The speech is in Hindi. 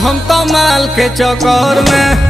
हम तो माल के चक्कर में।